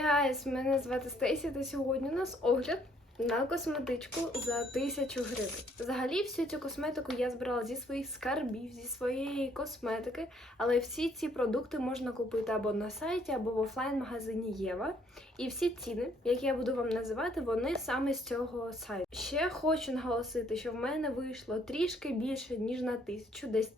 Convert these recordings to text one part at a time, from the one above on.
Hey мене звати Стейсі, та сьогодні у нас огляд на косметичку за тисячу гривень. Взагалі, всю цю косметику я збирала зі своїх скарбів, зі своєї косметики, але всі ці продукти можна купити або на сайті, або в офлайн-магазині Єва. І всі ціни, які я буду вам називати, вони саме з цього сайту. Ще хочу наголосити, що в мене вийшло трішки більше ніж на тисячу, десь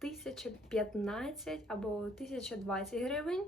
1015 або 1020 гривень.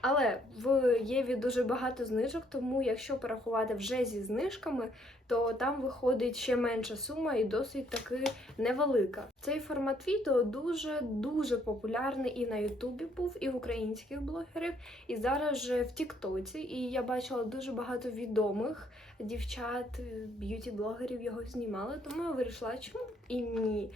Але в Єві дуже багато знижок, тому якщо порахувати вже зі знижками, то там виходить ще менша сума і досить таки невелика. Цей формат відео дуже дуже популярний і на Ютубі був, і в українських блогерів, і зараз же в Тіктоці. І я бачила дуже багато відомих дівчат, б'юті-блогерів його знімали, тому я вирішила, чому і ні.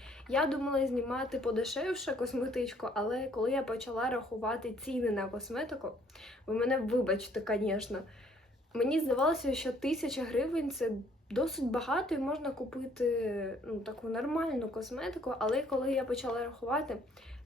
Я думала знімати подешевше косметичку, але коли я почала рахувати ціни на косметику, ви мене вибачте, звісно. Мені здавалося, що тисяча гривень це досить багато і можна купити ну, таку нормальну косметику, але коли я почала рахувати,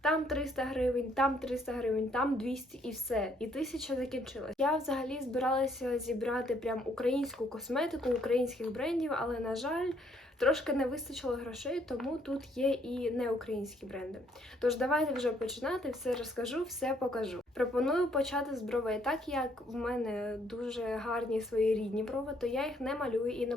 там 300 гривень, там 300 гривень, там 200 і все. І тисяча закінчилась. Я взагалі збиралася зібрати прям українську косметику, українських брендів, але на жаль. Трошки не вистачило грошей, тому тут є і неукраїнські бренди. Тож давайте вже починати, все розкажу, все покажу. Пропоную почати з бровей. Так як в мене дуже гарні свої рідні брови, то я їх не малюю і не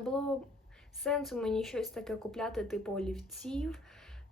було сенсу мені щось таке купляти, типу олівців.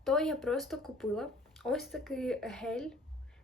То я просто купила ось такий гель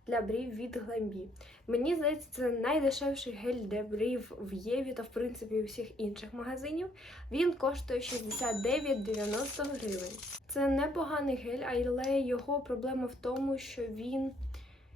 для брів від Glambi. Мені здається, це найдешевший гель для брів в Єві та в принципі всіх інших магазинів. Він коштує 69,90 гривень. Це непоганий гель, але його проблема в тому, що він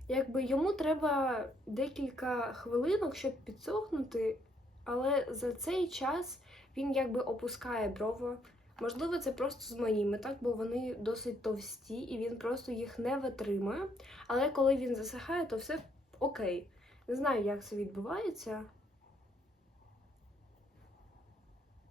якби йому треба декілька хвилинок, щоб підсохнути, але за цей час він якби опускає брови. Можливо, це просто з моїми, так, бо вони досить товсті і він просто їх не витримує. Але коли він засихає, то все окей. Не знаю, як це відбувається.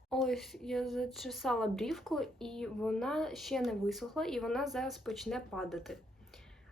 Ось я зачесала брівку, і вона ще не висохла, і вона зараз почне падати.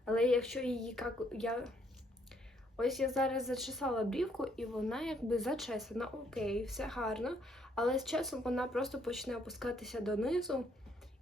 Але якщо її як я. Ось я зараз зачесала брівку, і вона якби зачесана, окей, все гарно. Але з часом вона просто почне опускатися донизу.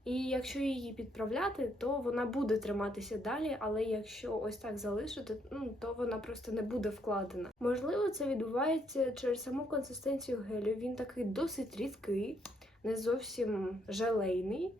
І якщо її підправляти, то вона буде триматися далі, але якщо ось так залишити, ну то вона просто не буде вкладена. Можливо, це відбувається через саму консистенцію гелю. Він такий досить рідкий, не зовсім желейний,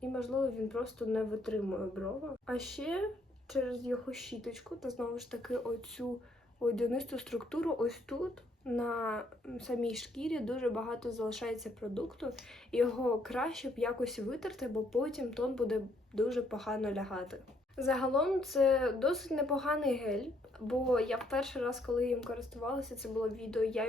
і, можливо, він просто не витримує брова. А ще через його щіточку, та знову ж таки, оцю одянисту структуру, ось тут. На самій шкірі дуже багато залишається продукту, його краще б якось витерти, бо потім тон буде дуже погано лягати. Загалом це досить непоганий гель, бо я перший раз, коли їм користувалася, це було відео, я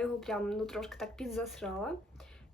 його прям ну трошки так підзасрала.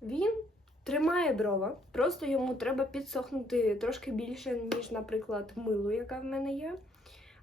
Він тримає брова, просто йому треба підсохнути трошки більше, ніж, наприклад, мило, яка в мене є.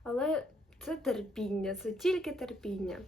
Але це терпіння, це тільки терпіння.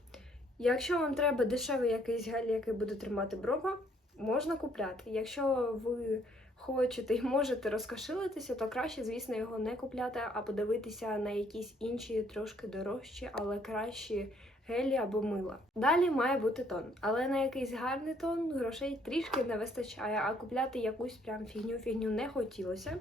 Якщо вам треба дешевий якийсь гель, який буде тримати брова, можна купляти. Якщо ви хочете і можете розкошилитися, то краще, звісно, його не купляти, а подивитися на якісь інші трошки дорожчі, але кращі гелі або мила. Далі має бути тон, але на якийсь гарний тон грошей трішки не вистачає, а купляти якусь прям фігню-фігню не хотілося.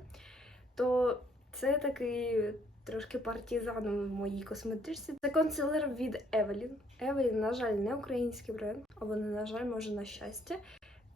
То це такий трошки партізаном в моїй косметичці. Це консилер від Evelyn. Evelyn, на жаль, не український бренд, або не на жаль, може на щастя.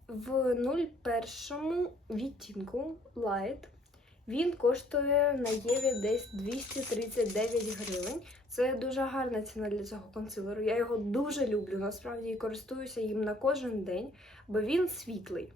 В 01 відтінку Light. Він коштує на Єві десь 239 гривень. Це дуже гарна ціна для цього консилеру. Я його дуже люблю, насправді і користуюся їм на кожен день, бо він світлий.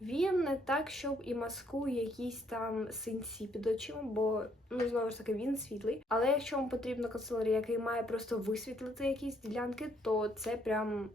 Він не так, щоб і маскує якісь там синці під очима, бо ну знову ж таки він світлий. Але якщо вам потрібно консилер, який має просто висвітлити якісь ділянки, то це прям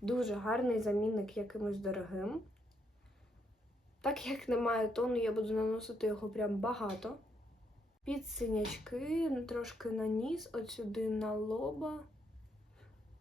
дуже гарний замінник якимось дорогим. Так як немає тону, я буду наносити його прям багато. Під синячки, трошки на ніс, от сюди на лоба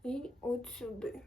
і от сюди.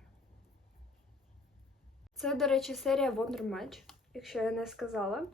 Це, до речі, серія Wonder Match, якщо я не сказала.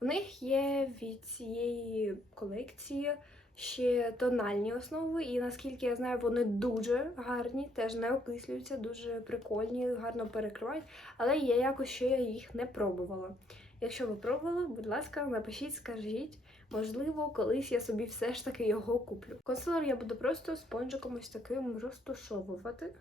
У них є від цієї колекції ще тональні основи, і наскільки я знаю, вони дуже гарні, теж не окислюються, дуже прикольні, гарно перекривають, але я якось ще їх не пробувала. Якщо ви пробували, будь ласка, напишіть, скажіть. Можливо, колись я собі все ж таки його куплю. Консилер я буду просто спонжиком ось таким розтушовувати.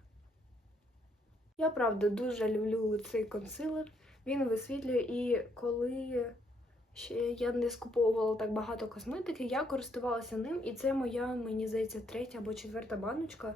Я правда дуже люблю цей консилер. Він висвітлює, і коли ще я не скуповувала так багато косметики, я користувалася ним, і це моя, мені здається, третя або четверта баночка.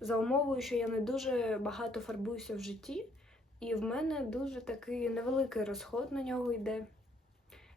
За умовою, що я не дуже багато фарбуюся в житті, і в мене дуже такий невеликий розход на нього йде.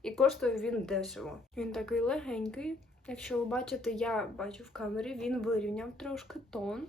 І коштує він дешево. Він такий легенький. Якщо ви бачите, я бачу в камері, він вирівняв трошки тон.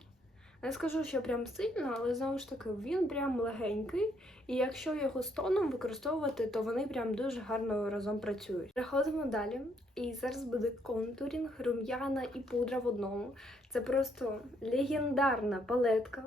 Не скажу, що прям сильно, але знову ж таки він прям легенький. І якщо його з тоном використовувати, то вони прям дуже гарно разом працюють. Переходимо далі. І зараз буде контурінг, рум'яна і пудра в одному. Це просто легендарна палетка.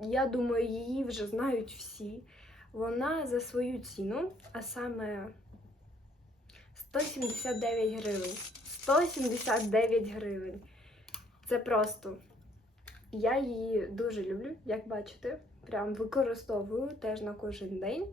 Я думаю, її вже знають всі. Вона за свою ціну, а саме 179 гривень. 179 гривень. Це просто. Я її дуже люблю, як бачите. Прям використовую теж на кожен день.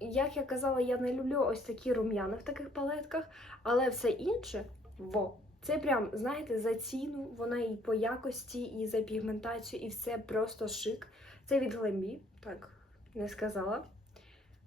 Як я казала, я не люблю ось такі рум'яни в таких палетках, але все інше, во. Це прям, знаєте, за ціну, вона і по якості, і за пігментацію, і все просто шик. Це від Glambi, так не сказала.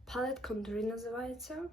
Palette Contouring називається.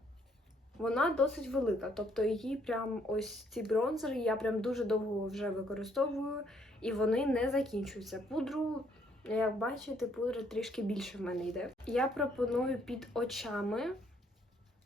Вона досить велика, тобто її прям ось ці бронзери я прям дуже довго вже використовую, і вони не закінчуються. Пудру, як бачите, пудра трішки більше в мене йде. Я пропоную під очами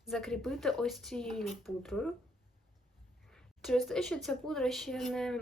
закріпити ось цією пудрою. Через те, що ця пудра ще не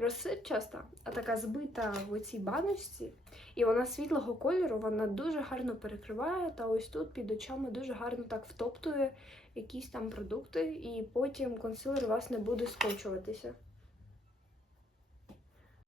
розсипчаста, а така збита в цій баночці, і вона світлого кольору, вона дуже гарно перекриває, та ось тут під очами дуже гарно так втоптує якісь там продукти, і потім консилер у вас не буде скочуватися.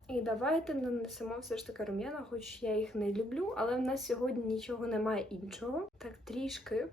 І давайте нанесемо все ж таки рум'яна, хоч я їх не люблю, але в нас сьогодні нічого немає іншого. Так трішки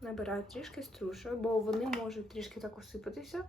набираю трішки струшую, бо вони можуть трішки так осипатися.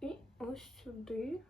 І ось сюди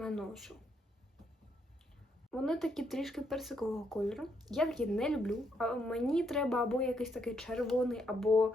наношу. Вони такі трішки персикового кольору. Я такі не люблю. А мені треба або якийсь такий червоний, або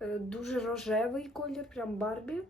е, дуже рожевий колір, прям Барбі.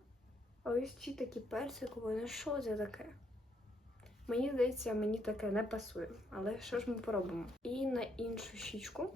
А ось ці такі персикові, ну що це таке? Мені здається, мені таке не пасує. Але що ж ми поробимо? І на іншу щічку.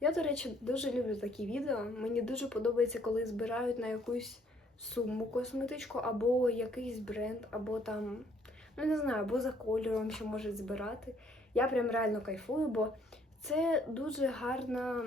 Я, до речі, дуже люблю такі відео. Мені дуже подобається, коли збирають на якусь суму косметичку, або якийсь бренд, або там, ну не знаю, або за кольором, що можуть збирати. Я прям реально кайфую, бо це дуже гарна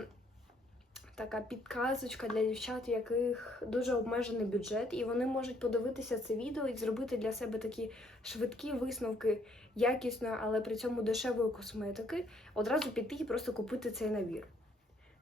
така підказочка для дівчат, у яких дуже обмежений бюджет, і вони можуть подивитися це відео і зробити для себе такі швидкі висновки якісної, але при цьому дешевої косметики, одразу піти і просто купити цей набір.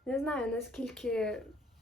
Не знаю, наскільки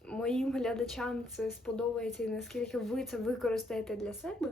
моїм глядачам це сподобається і наскільки ви це використаєте для себе.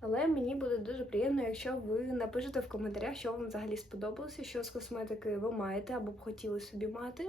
Але мені буде дуже приємно, якщо ви напишете в коментарях, що вам взагалі сподобалося, що з косметики ви маєте або б хотіли собі мати.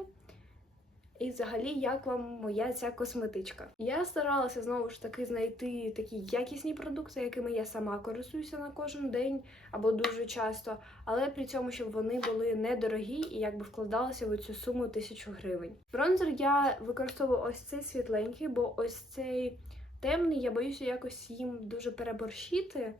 І взагалі, як вам моя ця косметичка? Я старалася знову ж таки знайти такі якісні продукти, якими я сама користуюся на кожен день або дуже часто, але при цьому, щоб вони були недорогі і якби вкладалися в цю суму тисячу гривень. Бронзер я використовую ось цей світленький, бо ось цей темний, я боюся якось їм дуже переборщити.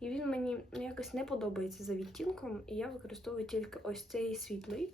І він мені ну, якось не подобається за відтінком, і я використовую тільки ось цей світлий.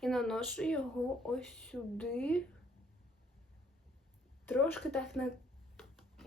І наношу його ось сюди. Трошки так на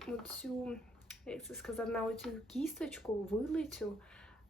оцю, як це сказати, на оцю кісточку, вилицю,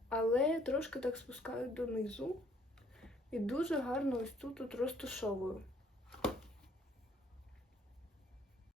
але трошки так спускаю донизу. І дуже гарно ось тут от розташовую.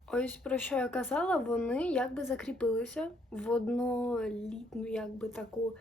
Ось про що я казала, вони якби закріпилися в однолітну, якби таку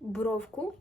бровку.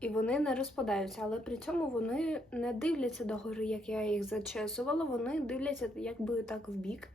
І вони не розпадаються, але при цьому вони не дивляться догори, як я їх зачесувала, вони дивляться якби так в бік,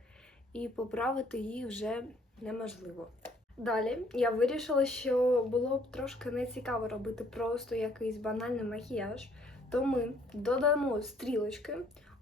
і поправити їх вже неможливо. Далі я вирішила, що було б трошки нецікаво робити просто якийсь банальний макіяж, то ми додамо стрілочки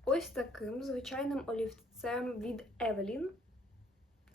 ось таким звичайним олівцем від Evelyn.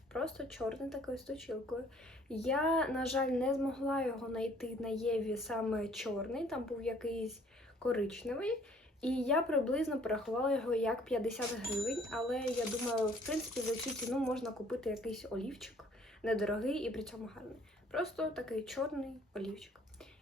Просто чорний такою з точілкою. Я, на жаль, не змогла його знайти на Єві саме чорний, там був якийсь коричневий. І я приблизно порахувала його як 50 гривень, але я думаю, в принципі, за цю ціну можна купити якийсь олівчик, недорогий і при цьому гарний. Просто такий чорний олівчик.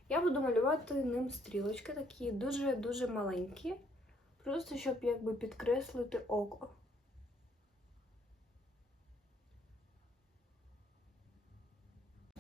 Я буду малювати ним стрілочки, такі дуже-дуже маленькі, просто щоб якби підкреслити око.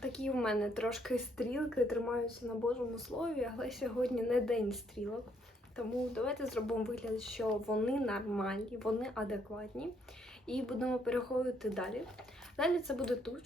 Такі в мене трошки стрілки тримаються на Божому слові, але сьогодні не день стрілок. Тому давайте зробимо вигляд, що вони нормальні, вони адекватні. І будемо переходити далі. Далі це буде туш,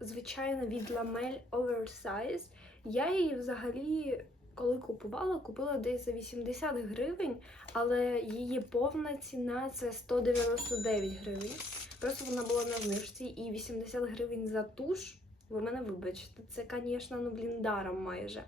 звичайно, від Lamel Oversize. Я її взагалі, коли купувала, купила десь за 80 гривень, але її повна ціна це 199 гривень. Просто вона була на знижці і 80 гривень за туш. Ви мене вибачте, це, звісно, ну, блін, даром майже.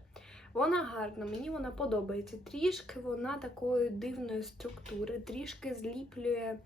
Вона гарна, мені вона подобається. Трішки вона такої дивної структури, трішки зліплює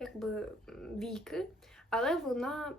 якби віки, але вона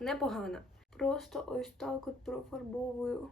непогана. Просто ось так от профарбовую.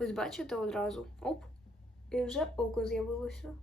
Ось бачите одразу. Оп, і вже око з'явилося.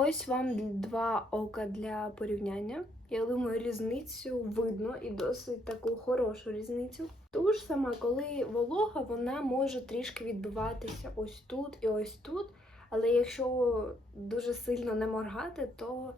Ось вам два ока для порівняння. Я думаю, різницю видно і досить таку хорошу різницю. Ту ж сама, коли волога, вона може трішки відбиватися ось тут і ось тут. Але якщо дуже сильно не моргати, то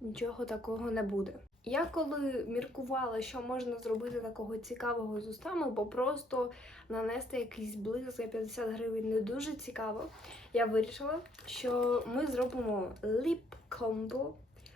нічого такого не буде. Я коли міркувала, що можна зробити такого цікавого з устами, бо просто нанести якийсь блиск за 50 гривень не дуже цікаво, я вирішила, що ми зробимо lip combo.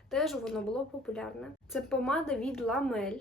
Теж воно було популярне. Це помада від Lamel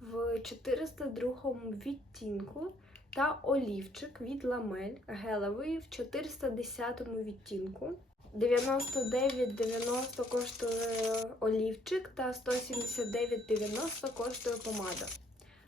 в 402 відтінку та олівчик від Lamel гелевий в 410 відтінку. 99,90 коштує олівчик та 179,90 коштує помада.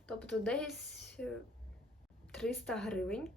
Тобто десь е, 300 гривень.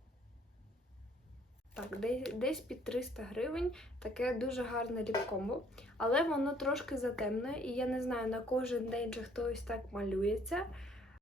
Так, десь під 300 гривень таке дуже гарне ліпкомбо. Але воно трошки затемне, і я не знаю на кожен день чи хтось так малюється.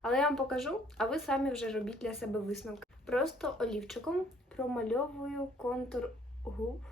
Але я вам покажу, а ви самі вже робіть для себе висновки. Просто олівчиком промальовую контур губ.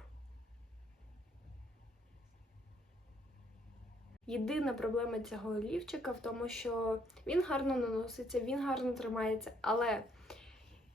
Єдина проблема цього олівчика в тому, що він гарно наноситься, він гарно тримається, але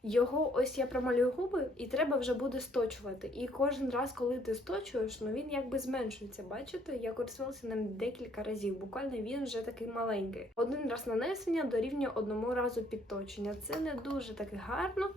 його ось я промалюю губи, і треба вже буде сточувати. І кожен раз, коли ти сточуєш, ну він якби зменшується. Бачите? Я користувалася ним декілька разів. Буквально він вже такий маленький. Один раз нанесення дорівнює одному разу підточення. Це не дуже таки гарно,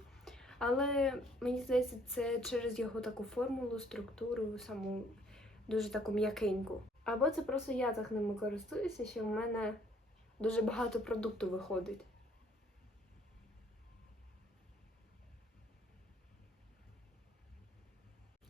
але мені здається, це через його таку формулу, структуру, саму дуже таку м'якеньку. Або це просто я так ними користуюся, що в мене дуже багато продукту виходить.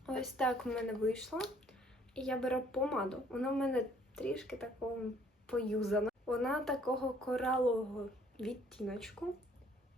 Ось так в мене вийшло. І я беру помаду. Вона в мене трішки такого поюзана. Вона такого коралового відтіночку.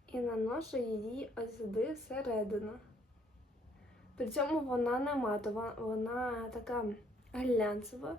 І наношу її ось сюди всередину. При цьому вона не матова, вона така глянцева.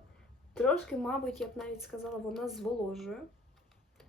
Трошки, мабуть, я б навіть сказала, вона зволожує,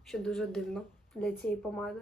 що дуже дивно для цієї помади.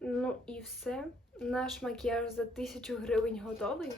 Ну і все. Наш макіяж за тисячу гривень готовий.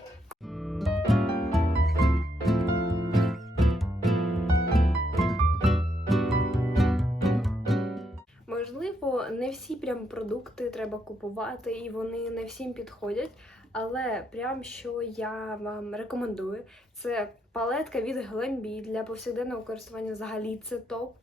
Можливо, не всі прям продукти треба купувати, і вони не всім підходять. Але прям що я вам рекомендую, це палетка від Glambi для повсякденного користування взагалі це топ.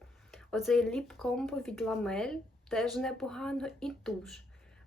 Оцей ліп комбо від Lamel теж непогано, і туш.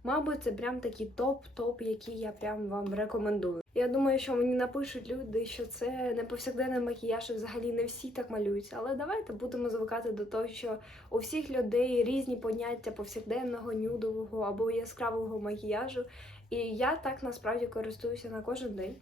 Мабуть, це прям такий топ-топ, який я прям вам рекомендую. Я думаю, що мені напишуть люди, що це не повсякденний макіяж, і взагалі не всі так малюються. Але давайте будемо звикати до того, що у всіх людей різні поняття повсякденного, нюдового або яскравого макіяжу. І я так насправді користуюся на кожен день.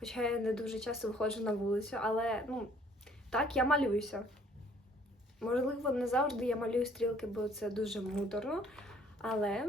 Хоча я не дуже часто виходжу на вулицю, але ну так я малююся. Можливо, не завжди я малюю стрілки, бо це дуже муторно. Але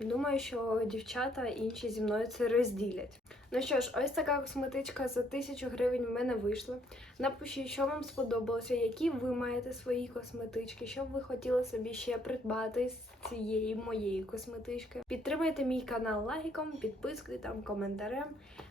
Думаю, що дівчата інші зі мною це розділять. Ну що ж, ось така косметичка за тисячу гривень в мене вийшла. Напишіть, що вам сподобалося, які ви маєте свої косметички, що б ви хотіли собі ще придбати з цієї моєї косметички. Підтримайте мій канал лайком, підпискою, там коментарем.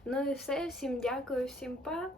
Ну і все, всім дякую, всім па.